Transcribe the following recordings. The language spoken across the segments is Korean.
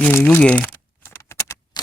예, 여기에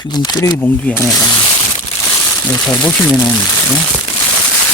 지금 쓰레기 봉지에 네, 잘 보시면은 예?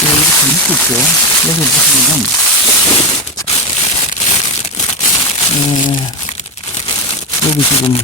예, 이렇게 묶었죠. 여기 보시면은 예, 여기 지금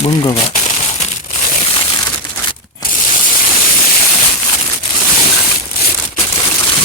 뭔가가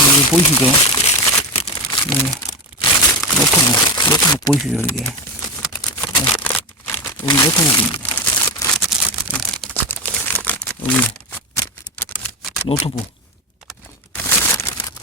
여기 보이시죠? 네. 노트북, 노트북 보이시죠, 이게? 네. 여기 노트북입니다. 네. 여기 노트북.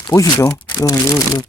보이시죠? 요, 요, 요.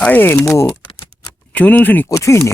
아예 뭐, 전원선이 꽂혀 있네.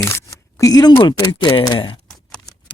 그, 이런 걸 뺄 때,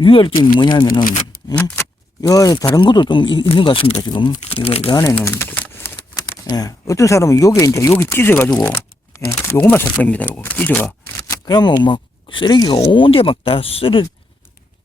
유혈점이 뭐냐면은, 응? 요, 다른 것도 좀 이- 있는 것 같습니다, 지금. 이거, 이 안에는. 예. 어떤 사람은 요게 이제 여기 찢어가지고, 예. 요것만 싹 뺍니다, 요거. 찢어가. 그러면 막, 쓰레기가 온데 막 다 쓰러,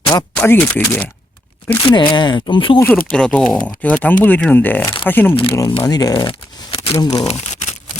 다 빠지겠죠, 이게. 그렇긴해. 좀 수고스럽더라도 제가 당부드리는데 하시는 분들은 만일에 이런 거,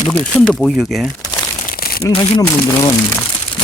여기 선도 보이죠, 이게. 이런 거 하시는 분들은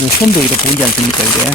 이 선도 이렇게 보이지 않습니까, 이게.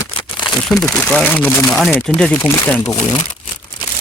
이 선도 쭉 까는 거 보면 안에 전자제품 있다는 거고요.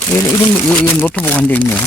이런, 이런 거, 이, 이 노트북 한 대 있네요.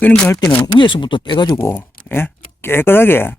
이런 거 할 때는 위에서부터 떼가지고, 예? 깨끗하게,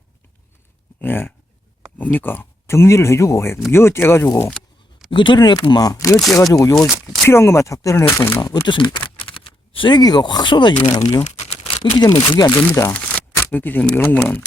예. 뭡니까? 정리를 해주고, 해. 여 째가지고, 이거 드러내뿐만, 여 째가지고, 요 필요한 것만 탁 드러내뿐만, 어떻습니까? 쓰레기가 확 쏟아지잖아요, 그죠? 그렇게 되면 그게 안 됩니다. 그렇게 되면 이런 거는,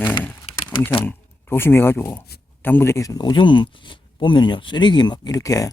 예, 항상 조심해가지고, 당부드리겠습니다. 요즘 보면요, 쓰레기 막 이렇게,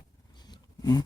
음?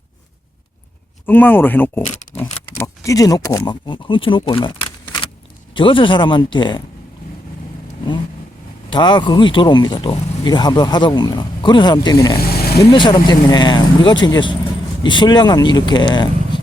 엉망으로 해놓고, 어, 막 찢어놓고, 막 훔쳐놓고, 막, 저 같은 사람한테, 음? 다 그것이 돌아옵니다, 또. 이래 하다 보면. 그런 사람 때문에, 몇몇 사람 때문에, 우리 같이 이제 이 선량한 이렇게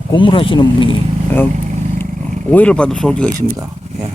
고물하시는 분이, 어, 오해를 받을 소지가 있습니다. 예.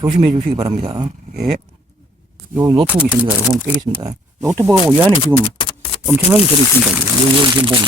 조심해 주시기 바랍니다. 예. 요 노트북 있습니다. 요건 빼겠습니다. 노트북하고 이 안에 지금 엄청나게 들어있습니다. 요, 요, 지금 보면.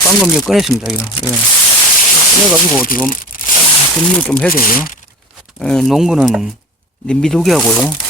방금 이거 꺼냈습니다, 이거. 예. 꺼내가지고 지금 정리를 좀 해야 되고요. 예, 농구는 냄비 두 개하고요.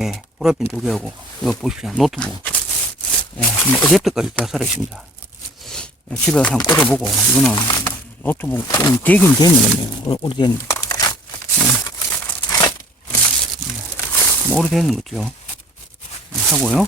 예, 보라핀 두 개하고, 이거 보십시오. 노트북. 예, 뭐 어제부터까지 다 살아있습니다. 예, 집에 가서 한번 꽂아보고, 이거는 노트북 좀 되긴 되면은요, 오- 오래된, 예. 예, 뭐 오래된 거죠. 예, 하고요.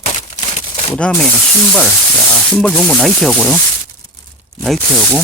그 다음에 신발. 야, 신발 좋은 거 나이키 하고요. 나이키 하고.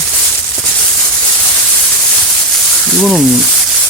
이거는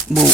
뭐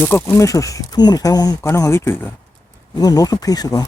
여가 끌면서 충분히 사용 가능하겠죠 이거. 이건 노스페이스가.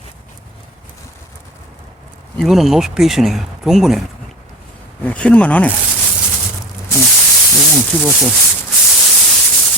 이거는 노스페이스네. 좋은 거네. 예, 실만 하네. 예, 이거는 집에 와서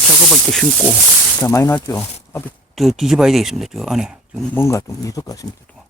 작업할 때 신고. 자, 많이 났죠. 앞에 더 뒤집어야 되겠습니다. 저 안에. 지금 뭔가 좀 있을 것 같습니다. 또.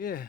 예.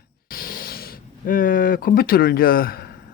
에, 컴퓨터를 이제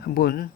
한번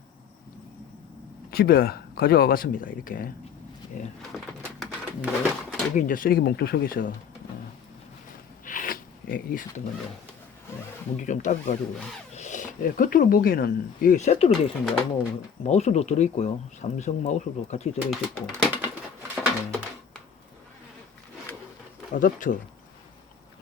집에 가져와 봤습니다. 이렇게. 예. 여기 이제 쓰레기 봉투 속에서 어, 예, 있었던 건데 예, 문제 좀 닦아가지고요. 예, 겉으로 보기에는 이 세트로 되어 있습니다. 뭐 마우스도 들어 있고요. 삼성 마우스도 같이 들어 있었고 예. 아답터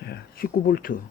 예, 19V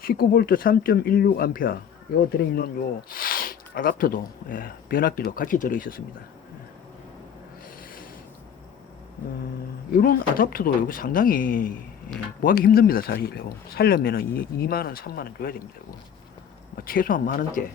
19V 3.16A 요 들어있는 요 아답터도 예, 변압기도 같이 들어 있었습니다. 어, 이런 아답터도 이거 상당히 예, 구하기 힘듭니다 사실 이거 살려면은 이, 2만원 3만원 줘야 됩니다 이거 뭐 최소한 만원대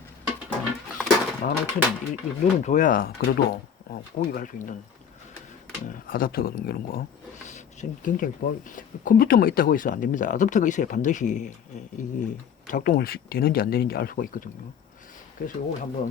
만 오천 원 이- 이 정도는 줘야 그래도 어, 구입할 수 있는 예, 아답터거든요 이런 거전 굉장히 구하기 컴퓨터만 있다고 해서 안 됩니다. 아답터가 있어야 반드시 예, 이게 작동을 시- 되는지 안 되는지 알 수가 있거든요. 그래서 이걸 한번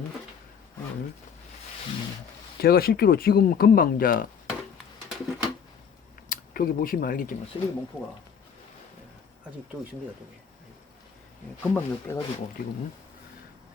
오늘, 음, 제가 실제로 지금 금방 이제 저기 보시면 알겠지만 쓰레기 봉투가 예, 아직 저기 있습니다. 저기 예, 금방 이거 빼가지고 지금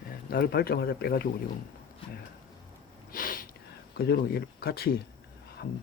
예, 날 밟자마자 빼가지고 지금 예, 그대로 같이 한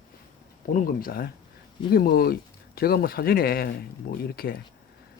보는 겁니다. 이게 뭐 제가 뭐 사전에 뭐 이렇게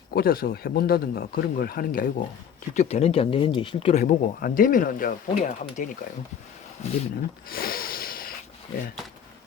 꽂아서 해본다든가 그런 걸 하는 게 아니고 직접 되는지 안 되는지 실제로 해보고 안 되면은 이제 본의야 하면 되니까요. 안 되면은 예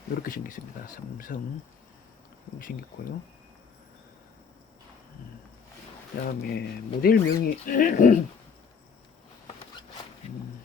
이렇게 생겼습니다. 삼성 생겼고요. 그 다음에 모델명이 음,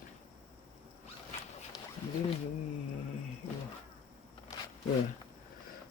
모델명이. 예.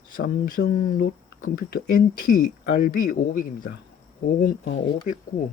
삼성 노트 컴퓨터 NT RB 500입니다. 50 어, 509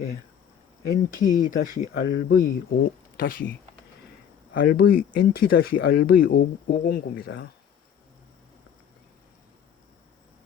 예. NT 다시 RV 5 다시 RV NT 다시 RV 509입니다.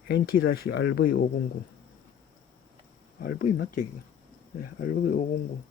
NT 다시 RV 509 RV 맞죠 이거? 네, RV 509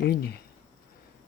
여기 있네.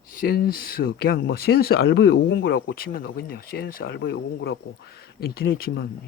센서 그냥 뭐 센서 RV 509라고 치면 오겠네요. 센서 RV 509라고 인터넷 치면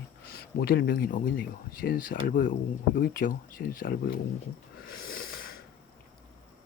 모델명이 오겠네요. 센서 RV 509 여기 있죠. 센서 RV 509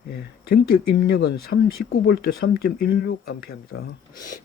예, 정적 입력은 39V 3.16A입니다.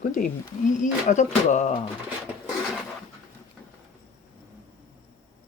근데 이, 이, 이 아답터가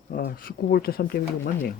아, 19V 3.16 맞네요.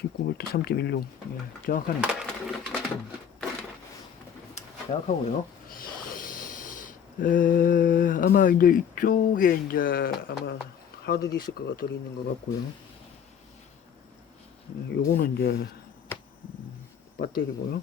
19V 3.16. 예, 정확하네. 음. 정확하고요. 에, 아마 이제 이쪽에 이제 아마 하드 디스크가 들어있는 것 같고요. 음, 요거는 이제 음, 배터리고요.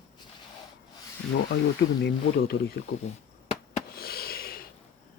요, 아, 요쪽에 메인보드가 들어있을 거고.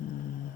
음.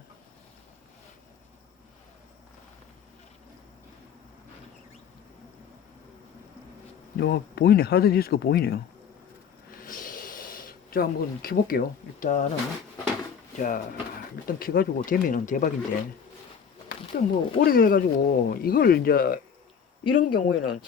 요, 보이네. 하드 디스크 보이네요. 자, 한번 켜볼게요. 일단은, 자, 일단 켜가지고 되면은 대박인데. 일단 뭐, 오래돼가지고, 이걸 이제, 이런 경우에는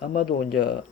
아마도 이제,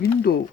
윈도우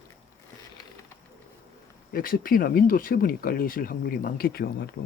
XP나 윈도우 7이 깔려있을 확률이 많겠죠, 아마도.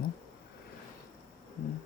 음.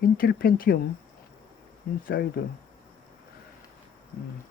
인텔 펜티엄 인사이드 음.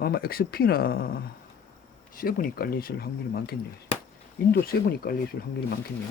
아마 XP나 7이 깔려있을 확률이 많겠네요. 윈도우 7이 깔려있을 확률이 많겠네요.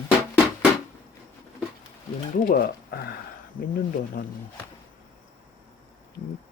연도가 아, 몇 년도 난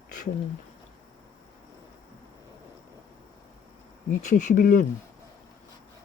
2000, 2011년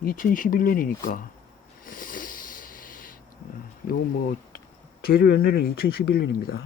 2011년이니까 요거 뭐 재료 연료는 2011년입니다.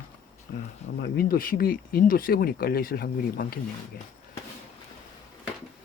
아마 윈도우 12, 윈도우 7이 깔려 있을 확률이 많겠네요. 이게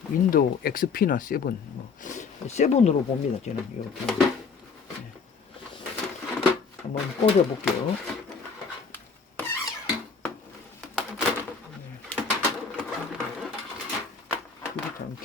윈도우 XP나 7, 뭐 7으로 봅니다. 저는 이렇게 네. 한번 꽂아 볼게요.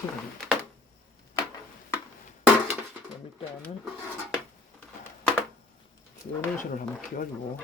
켜고 그럼 일단은 요런식을 한번 켜가지고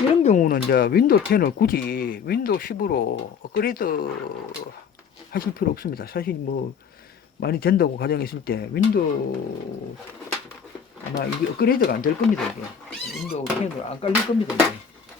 이런 경우는 이제 윈도우 10을 굳이 윈도우 10으로 업그레이드 하실 필요 없습니다. 사실 뭐 많이 된다고 가정했을 때 윈도우 아마 이게 업그레이드가 안 될 겁니다. 이게 윈도우 10으로 안 깔릴 겁니다.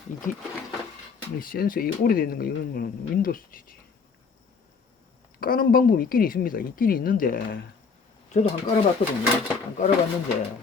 이게 이 센서 이 오래되는 거 이런 거는 윈도우 까는 방법이 있긴 있습니다. 있긴 있는데 저도 한 깔아봤거든요. 한 깔아봤는데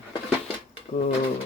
그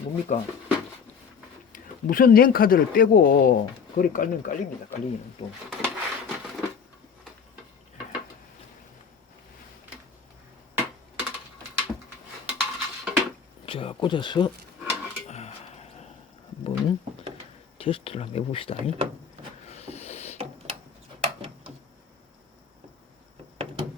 뭡니까 무선 랜 카드를 빼고 거리 깔면 깔립니다. 깔리기는 또. 자 꽂아서 아, 한번 테스트를 한번 해봅시다.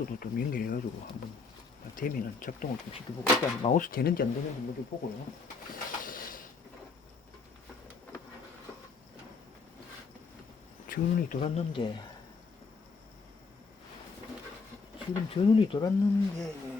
마우스도 좀 연결해가지고 한번 되면은 작동을 좀 시켜보고 일단 마우스 되는지 안 되는지 먼저 보고요. 전원이 돌았는데 지금 전원이 돌았는데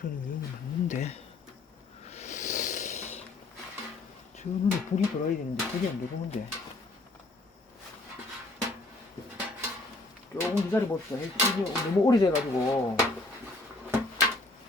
저는 여기 맞는데. 저런데 불이 들어야 되는데 불이 안 들어오는데. 조금 기다려봅시다. 이게 너무 뭐 오래돼가지고.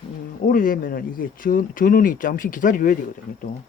음, 오래되면은 이게 전, 전원이 잠시 기다려줘야 되거든요 또.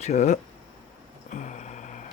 자, 어,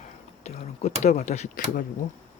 일단은 껐다가 다시 켜가지고.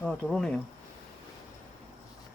아, 들어오네요.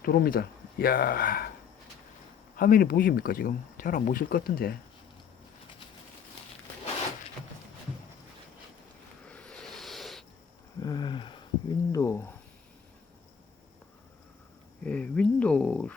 들어옵니다. 이야, 화면이 보이십니까, 지금? 잘 안 보실 것 같은데. 에, 윈도우. 예, 윈도우,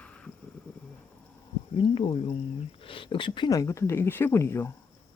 윈도우용, XP는 아닌 것 같은데, 이게 세븐이죠.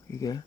이게.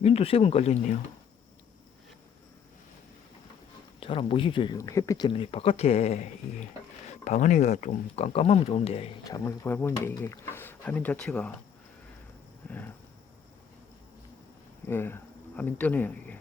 윈도우 7 깔려있네요. 잘 안 보이시죠? 지금 햇빛 때문에 바깥에 이게 방 안에가 좀 깜깜하면 좋은데 잘못 잘 보이는데 이게 화면 자체가 예, 예 화면 뜨네요 이게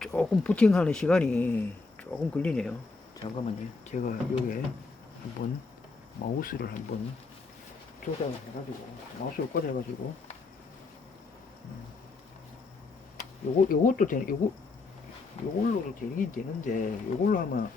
조금 부팅하는 시간이 조금 걸리네요 잠깐만요 제가 여기에 한번 마우스를 한번 조작을 해가지고 마우스를 꽂아가지고. 음, 요거 요것도 되는 요거 요걸로도 되긴 되는데 요걸로 하면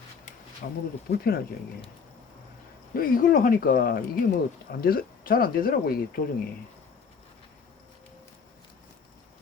아무래도 불편하죠 이게. 요- 이걸로 하니까 이게 뭐 안 돼서 잘 안 되더라고 이게 조정이.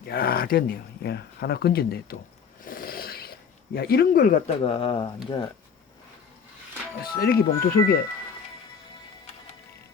야 됐네요. 야 하나 건졌네 또야 이런 걸 갖다가 이제 쓰레기 봉투 속에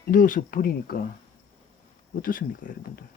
넣어서 버리니까 어떻습니까 여러분들?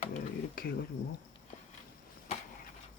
자, 이렇게 해가지고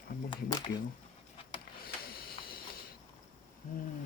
한번 해볼게요. 음.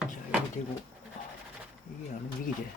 자 이렇게 되고 이게 안 움직이지?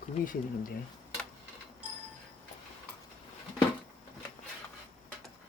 그게 있어야 되는데.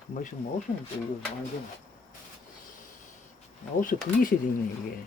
가만히 있으면 마우스는 또 이거 안 되나 그게 있어야 되네 이게.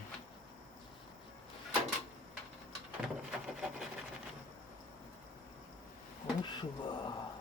마우스가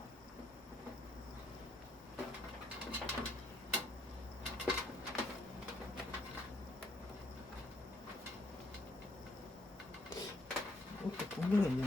이것도 동네가 있네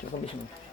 잠깐만 있으면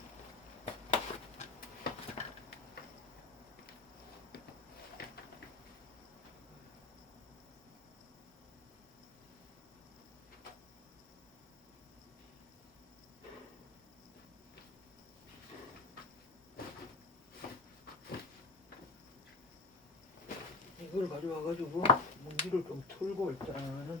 이걸 가져와가지고 먼지를 좀 털고 일단은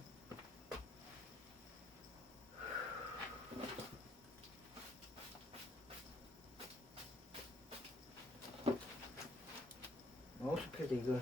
마우스패드 이거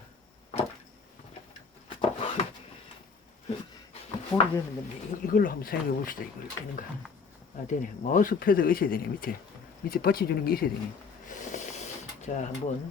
오래됐는데 이- 이걸로 한번 사용해 봅시다. 이거 되는가 아 되네. 마우스패드가 있어야 되네 밑에. 밑에 받쳐주는 게 있어야 되네. 자 한번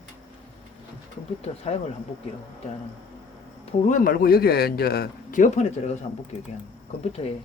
컴퓨터 사용을 한번 볼게요. 일단 프로그램 말고 여기에 이제 제어판에 들어가서 한번 볼게요 그냥 컴퓨터에.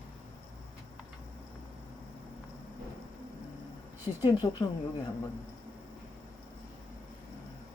시스템 속성 여기 한번.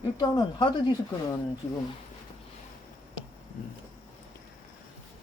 일단은 하드디스크는 지금 음,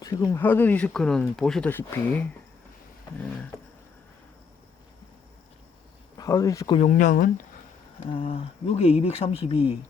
지금 하드디스크는 보시다시피 예, 하드디스크 용량은 어, 여기에 232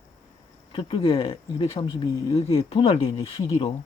저쪽에 232 여기에 분할되어 있네 CD로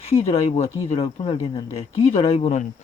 C 드라이브와 D 드라이브 분할되어 있는데 D 드라이브는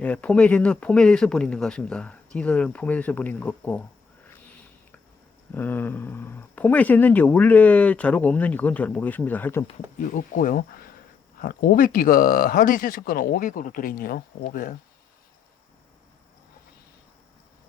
예, 포맷 포맷에서 버리는 것 같습니다. D 드라이브는 포맷에서 버리는 것 같고 어, 포맷이 있는지 원래 자료가 없는지 그건 잘 모르겠습니다. 하여튼 없고요. 한 500기가 하드디스크는 500으로 들어있네요. 500.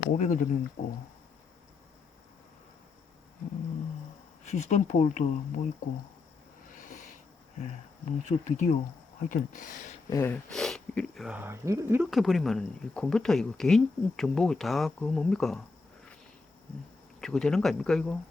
500은 들어있고 음, 시스템 폴더 뭐 있고. 예, 문서 비디오 하여튼 예, 이- 이렇게 버리면은 이 컴퓨터 이거 개인 정보 다 그 뭡니까? 음, 저거 되는 거 아닙니까 이거?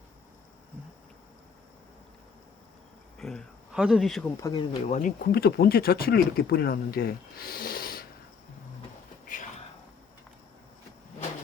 예, 하드 디스크 파괴된 거예요. 완전 컴퓨터 본체 자체를 이렇게 버려놨는데. 음, 참,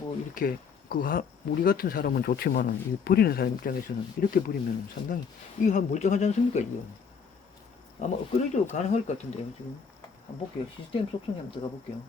뭐 이렇게 그, 하, 우리 같은 사람은 좋지만은, 이 버리는 사람 입장에서는 이렇게 버리면 상당히, 이거 한 멀쩡하지 않습니까, 이거? 아마 업그레이드 가능할 것 같은데요, 지금. 한번 볼게요. 시스템 속성에 한번 들어가 볼게요.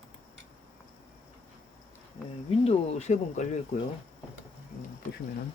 예, 윈도우 7 깔려 있고요. 음, 보시면은,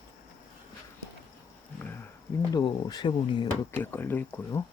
예, 윈도우 7이 이렇게 깔려 있고요.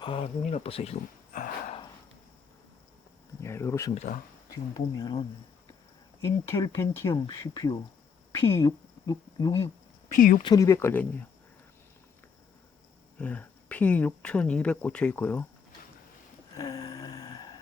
아, 눈이 나빠서 지금. 아, 예, 이렇습니다. 지금 보면은, 인텔 펜티엄 CPU P6, 6, 6, P6200 깔려있네요. 예, P6200 꽂혀 있고요. 에,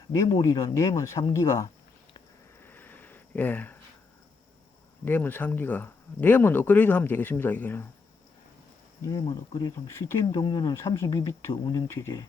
메모리는 램은 3기가, 예, 램은 3기가, 램은 업그레이드 하면 되겠습니다, 이거는. 램은 업그레이드 하면 시스템 종류는 32비트 운영체제,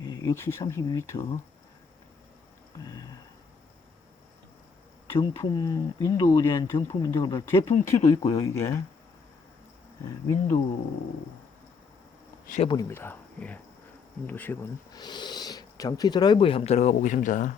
예, 역시 32비트. 정품 윈도우에 대한 정품 인증을 받 제품 키도 있고요 이게. 예, 윈도우 7입니다. 예, 윈도우 7 장치 드라이브에 한번 들어가 보겠습니다.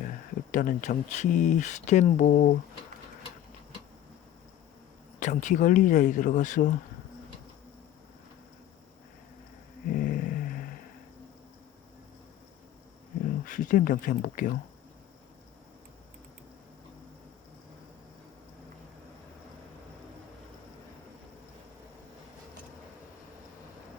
예, 일단은 장치 시스템 뭐 장치 관리자에 들어가서 예, 예, 시스템 장치 한번 볼게요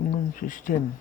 휴먼 시스템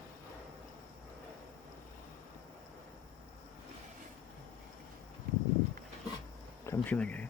잠시만요.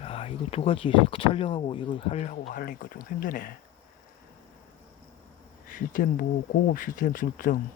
야 이거 두 가지 촬영하고 이거 하려고 하려니까 좀 힘드네. 시스템 뭐 공업 시스템 설정.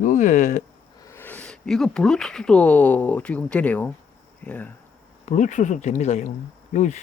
요게 이거 블루투스도 지금 되네요. 예. 블루투스 됩니다. 여기 시-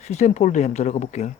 시스템 폴더에 한번 들어가 볼게요.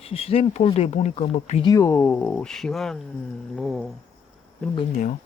시스템 폴더에 보니까 뭐 비디오 시간 뭐 이런 거 있네요.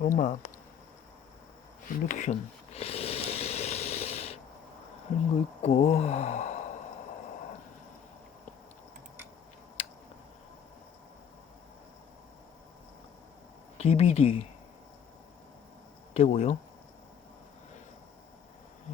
음악, 셀렉션 이런 거 있고 DVD 되고요.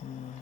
음.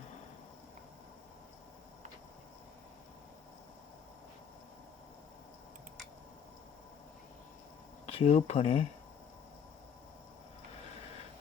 제어판에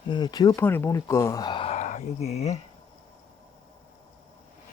예, 제어판에 보니까 여기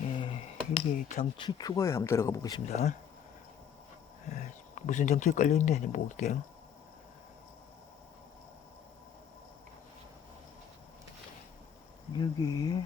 예, 여기 장치 추가에 한번 들어가 보겠습니다. 예, 무슨 장치가 깔려 있는지 한번 볼게요. 여기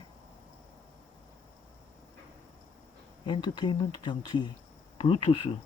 엔터테인먼트 장치 블루투스.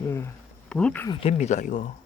예, 블루투스 됩니다 이거.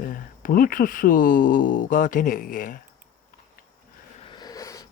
예, 블루투스가 되네요 이게.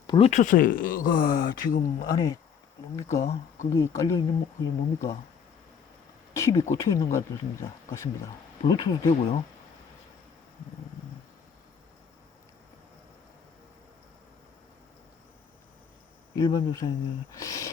블루투스가 지금 안에 뭡니까? 그게 깔려 있는 그게 뭡니까? 칩이 꽂혀 있는 것 같습니다 같습니다. 블루투스 되고요 일반 유사는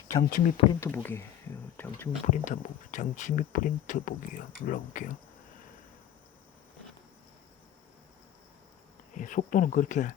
장치 및 프린터 보기 장치 및 프린터 보기 장치 및 프린터 보기요 눌러볼게요. 예, 속도는 그렇게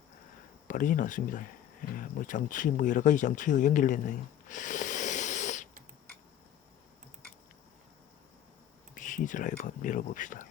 빠르지는 않습니다. 예, 뭐 장치 뭐 여러 가지 장치가 연결되는 C 드라이브 한번 열어봅시다.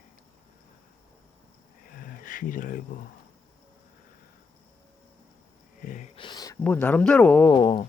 예, C 드라이브. 예, 뭐 나름대로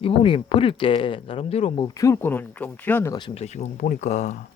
이분이 버릴 때 나름대로 뭐 지울 거는 좀 지었는 것 같습니다. 지금 보니까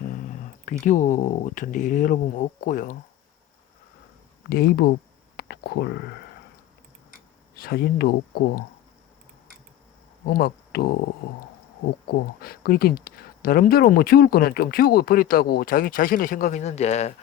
어, 비디오 같은데 이래 여러분 없고요. 네이버 콜 사진도 없고 음악도 없고 그렇게 나름대로 뭐 지울 거는 좀 지우고 버렸다고 자기 자신이 생각했는데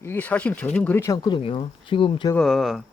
이게 사실 전혀 그렇지 않거든요. 지금 제가 아,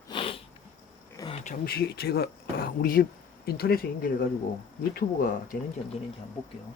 아, 잠시 제가 아, 우리 집 인터넷에 연결해가지고 유튜브가 되는지 안 되는지 한번 볼게요.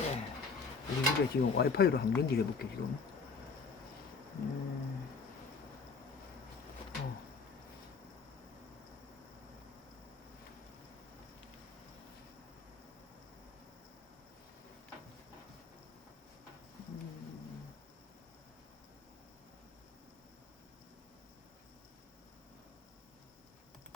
예, 우리 집에 지금 와이파이로 한번 연결해 볼게요, 지금. 음.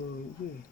어, 이게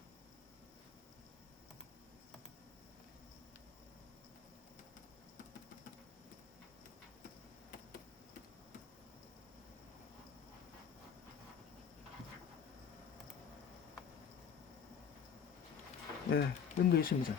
네, 연결했습니다.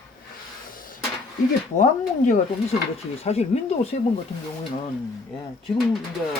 이게 보안 문제가 좀 있어 그렇지. 사실 윈도우 7 같은 경우에는 예, 지금 이제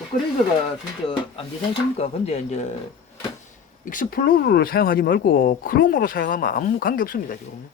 업그레이드가 진짜 안 되지 않습니까? 근데 이제 익스플로러를 사용하지 말고 크롬으로 사용하면 아무 관계 없습니다 지금.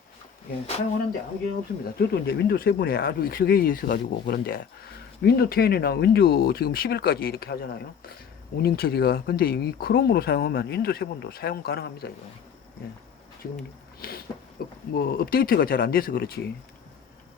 예, 사용하는데 아무 지장 없습니다. 저도 이제 윈도우 7에 아주 익숙해 있어가지고 그런데 윈도우 10이나 윈도우 지금 11까지 이렇게 하잖아요. 운영 체제가. 근데 이 크롬으로 사용하면 윈도우 7도 사용 가능합니다 이거. 예, 지금 업- 뭐 업데이트가 잘 안 돼서 그렇지.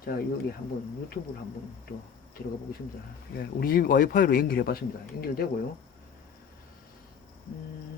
자 여기 한번 유튜브를 한번 또 들어가 보겠습니다. 예, 우리 집 와이파이로 연결해 봤습니다. 연결되고요. 음,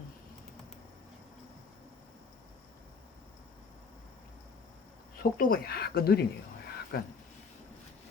속도가 약간 느리네요. 약간.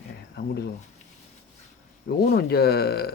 예, 아무래도 요거는 이제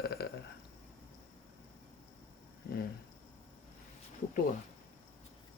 예, 속도가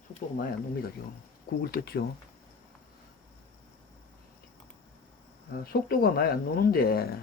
속도가 많이 안 납니다 지금 구글 떴죠. 아, 속도가 많이 안 노는데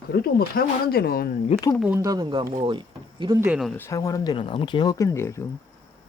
그래도 뭐 사용하는 데는 유튜브 본다든가 뭐 이런 데는 사용하는 데는 아무 지장 없겠는데요 지금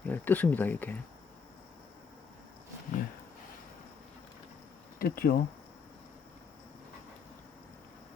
예, 떴습니다 이렇게 예. 떴죠.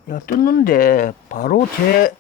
야 떴는데 바로 제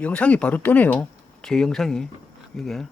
영상이 바로 뜨네요. 제 영상이. 이게.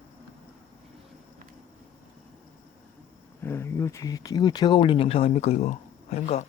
예, 이거, 지- 이거 제가 올린 영상 아닙니까 이거? 아닌가?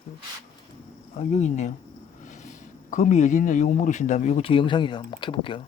아 여기 있네요. 검이 어디 있냐 이거 물으신다면 이거 제 영상이다. 한번 켜볼게요.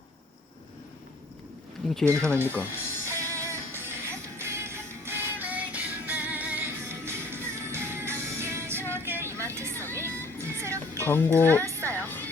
이거 제 영상 아닙니까 광고.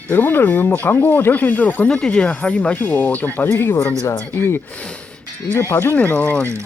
여러분들 뭐 광고 될 수 있도록 건너뛰지 하지 마시고 좀 봐주시기 바랍니다 이 이게 봐주면은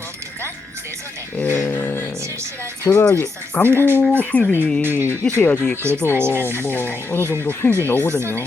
실시간 제가 광고 수입이 있어야지 그래도 뭐 어느 정도 수입이 나오거든요.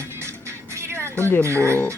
근데 건뭐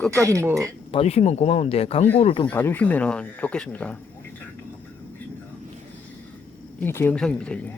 끝까지 뭐. 봐주시면 고마운데 광고를 좀 봐주시면 좋겠습니다. 이게 제 영상입니다. 이게.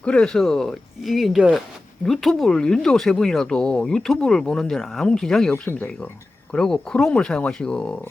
그래서 이게 이제 유튜브를 윈도우 7이라도 유튜브를 보는 데는 아무 지장이 없습니다. 이거. 그리고 크롬을 사용하시고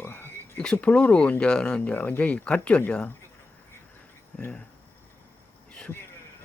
익스플로러 이제는 이제 완전히 갔죠 이제. 예. 수-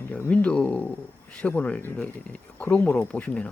이제 윈도우 7을 크롬으로 보시면은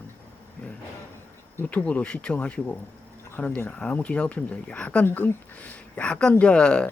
예. 유튜브도 시청하시고 하는 데는 아무 지장 없습니다. 약간 끈, 약간 이제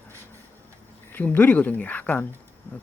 지금 느리거든요. 약간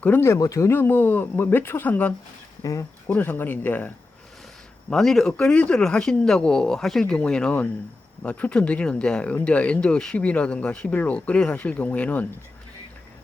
그런데 뭐 전혀 뭐 몇 초 상관? 예, 그런 상관인데 만일에 업그레이드를 하신다고 하실 경우에는 뭐 추천드리는데 근데 엔더 10이라든가 11로 업그레이드 하실 경우에는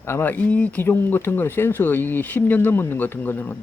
아마 이 기종 같은 거는 센서 이 10년 넘은 것 같은 거는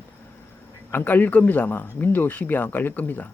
안 깔릴 겁니다 아마. 윈도우 10이 안 깔릴 겁니다.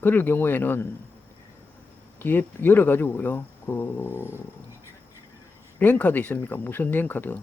그럴 경우에는 뒤에 열어 가지고요. 그 랜카드 있습니까? 무선 랜카드.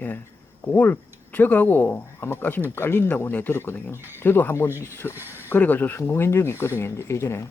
예 그걸 제거하고 아마 까시면 깔린다고 내 들었거든요. 저도 한번 서- 그래가지고 성공한 적이 있거든요 예전에.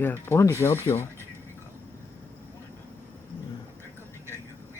예 보는데 지장 없죠.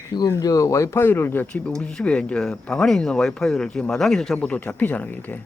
지금 저 와이파이를 이제 집 우리 집에 이제 방 안에 있는 와이파이를 지금 마당에서 잡아도 잡히잖아요 이렇게.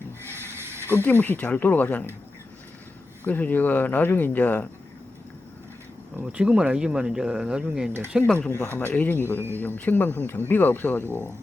음. 끊김없이 잘 돌아가잖아요. 그래서 제가 나중에 이제 어, 지금은 아니지만 이제 나중에 이제 생방송도 하면 예정이거든요. 지금 생방송 장비가 없어가지고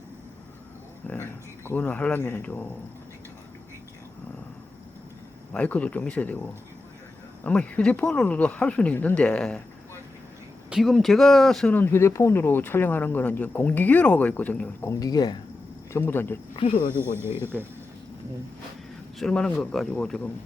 예, 그거는 하려면 좀 어, 마이크도 좀 있어야 되고 아마 휴대폰으로도 할 수는 있는데 지금 제가 쓰는 휴대폰으로 촬영하는 거는 이제 공기계로 하고 있거든요. 공기계. 전부 다 이제 주워가지고 이제 이렇게 음, 쓸만한 것 가지고 지금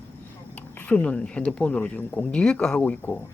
쓰는 핸드폰으로 지금 공기계가 하고 있고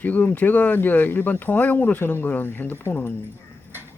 지금 제가 이제 일반 통화용으로 쓰는 거는 핸드폰은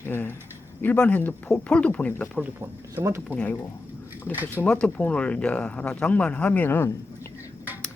예, 일반 핸드폰 폴드폰입니다. 폴드폰 스마트폰이 아니고 그래서 스마트폰을 이제 하나 장만하면은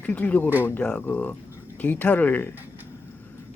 실질적으로 이제 그 데이터를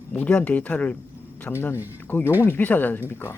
무제한 데이터를 잡는 그 요금이 비싸지 않습니까?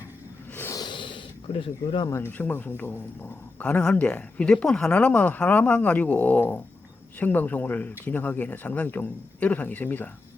그래서 그러면 생방송도 뭐 가능한데 휴대폰 하나만 하나만 가지고 생방송을 진행하기에는 상당히 좀 애로사항이 있습니다.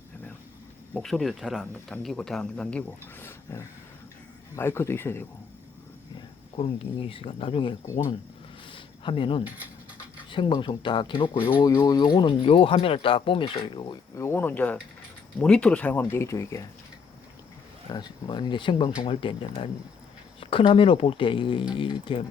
목소리도 잘 안 당기고 잘 안 당기고 예, 마이크도 있어야 되고 예, 그런 게 있으니까 나중에 그거는 하면은 생방송 딱 해놓고 요요 요거는 요 화면을 딱 보면서 요 요거는 이제 모니터로 사용하면 되겠죠 이게. 아, 뭐 이제 생방송 할 때 이제 난 큰 화면으로 볼 때 이렇게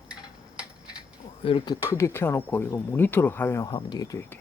이렇게 크게 켜놓고 이거 모니터로 활용하면 되겠죠 이게.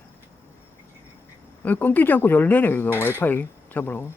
어, 끊기지 않고 잘 되네요 이거 와이파이 잡으라고.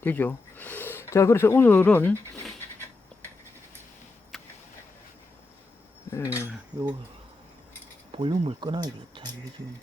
되죠. 자 그래서 오늘은 예, 요 볼륨을 끊어야 되겠다. 이게 지금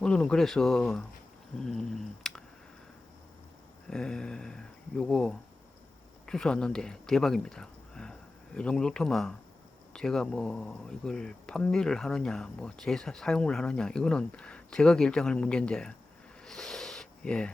오늘은 그래서 음, 에, 요거 주소 왔는데 대박입니다. 예, 이 정도 토마 제가 뭐 이걸 판매를 하느냐, 뭐 재사 사용을 하느냐 이거는 제가 결정할 문제인데 예.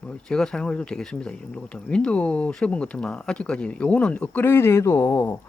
뭐 제가 사용해도 되겠습니다. 이 정도 같으면 윈도우 7 같으면 아직까지 요거는 업그레이드 해도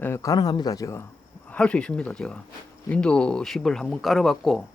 에, 가능합니다. 제가 할 수 있습니다. 제가 윈도우 10을 한번 깔아봤고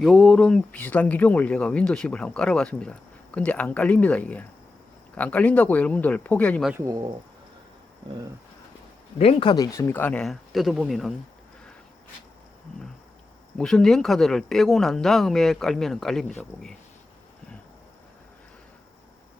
요런 비슷한 기종을 제가 윈도우 10을 한번 깔아봤습니다. 근데 안 깔립니다 이게 안 깔린다고 여러분들 포기하지 마시고 어, 랜카드 있습니까 안에 뜯어보면은 음, 무슨 랜카드를 빼고 난 다음에 깔면은 깔립니다 거기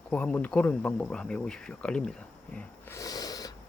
그 한번 그런 방법을 한번 해보십시오. 깔립니다. 예.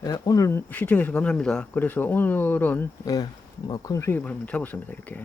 예, 오늘 시청해서 감사합니다. 그래서 오늘은 예, 뭐큰 수입을 한번 잡았습니다. 이렇게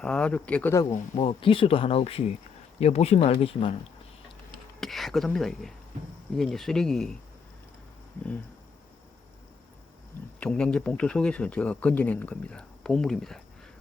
아주 깨끗하고 뭐 기스도 하나 없이 여 보시면 알겠지만 깨끗합니다. 이게 이게 이제 쓰레기 예, 종량제 봉투 속에서 제가 건져내는 겁니다. 보물입니다.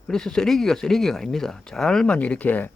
그래서 쓰레기가 쓰레기가 아닙니다. 잘만 이렇게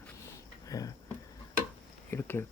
예, 이렇게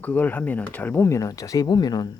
그걸 하면은 잘 보면은 자세히 보면은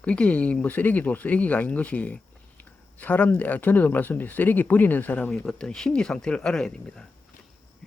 그게 뭐 쓰레기도 쓰레기가 아닌 것이 사람 전에도 말씀드린 쓰레기 버리는 사람의 어떤 심리 상태를 알아야 됩니다.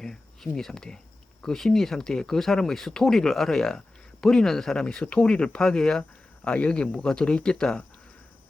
예, 심리 상태. 그 심리 상태에 그 사람의 스토리를 알아야 버리는 사람의 스토리를 파악해야 아 여기 뭐가 들어있겠다.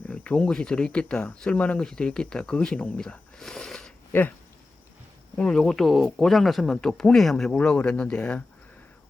어, 좋은 것이 들어있겠다. 쓸만한 것이 들어있겠다. 그것이 나옵니다. 예. 오늘 요것도 고장 났으면 또 분해 한번 해보려고 그랬는데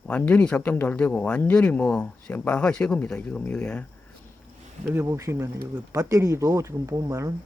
완전히 작동도 안 되고 완전히 뭐 빠가 새 겁니다 지금 이게 여기 보시면 여기 배터리도 지금 보면은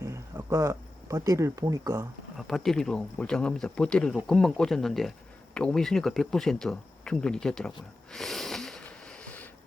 예, 아까 배터리를 보니까 아, 배터리도 멀쩡합니다 배터리도 금방 꽂았는데 조금 있으니까 100% 충전이 됐더라고요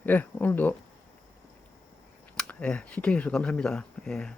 예 오늘도 예 시청해주셔서 감사합니다 예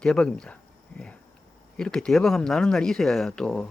대박입니다 예 이렇게 대박하면 나는 날이 있어야 또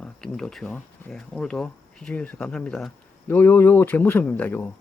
아, 기분 좋죠. 예, 오늘도 시청해주셔서 감사합니다. 요, 요, 요, 제 모습입니다, 요.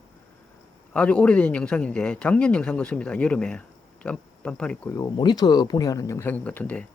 아주 오래된 영상인데, 작년 영상 같습니다, 여름에. 짬, 반팔 입고, 요, 모니터 분해하는 영상인 것 같은데,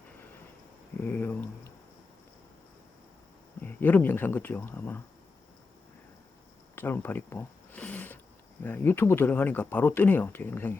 요, 요, 예, 여름 영상 같죠, 아마. 짧은 팔 입고. 예, 유튜브 들어가니까 바로 뜨네요, 제 영상이.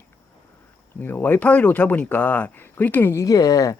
예, 와이파이로 잡으니까, 그렇게 이게,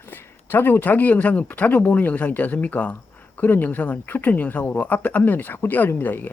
자주, 자기 영상, 자주 보는 영상 있지 않습니까? 그런 영상은 추천 영상으로 앞에 앞면에 자꾸 띄워줍니다 이게.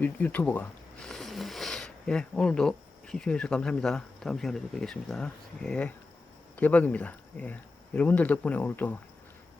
유, 유튜버가. 예 오늘도 시청해주셔서 감사합니다. 다음 시간에 도 뵙겠습니다. 예 대박입니다. 예 여러분들 덕분에 오늘 또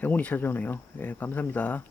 행운이 찾아오네요. 예 감사합니다.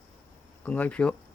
건강하십시오